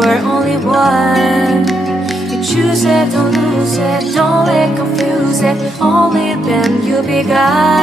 were only one You choose it, don't lose it, don't let confuse it Only then you'll be God.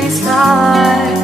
shining star.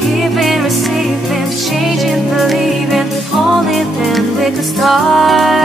Giving, receiving, changing, believing, holding, and with a star.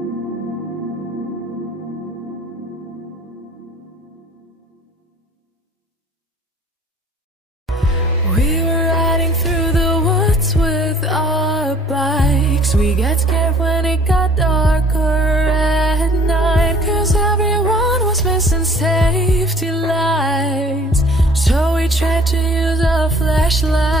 Cause we got scared when it got darker at night. Cause everyone was missing safety lights. So we tried to use a flashlight.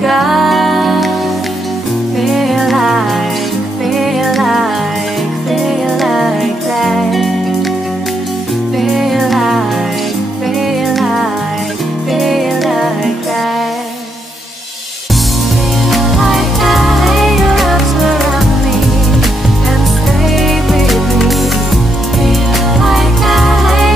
God.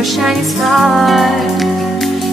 your shining star.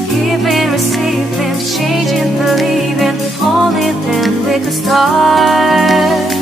Giving, receiving, changing, believing, holding, and we a star.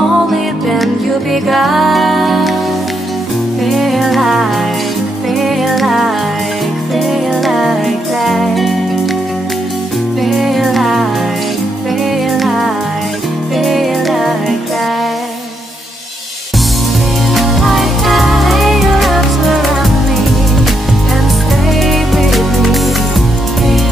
only then you'll be God.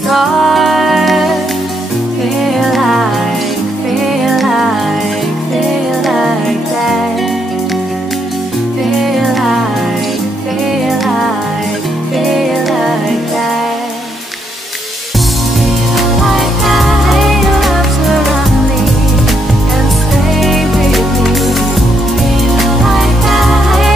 Then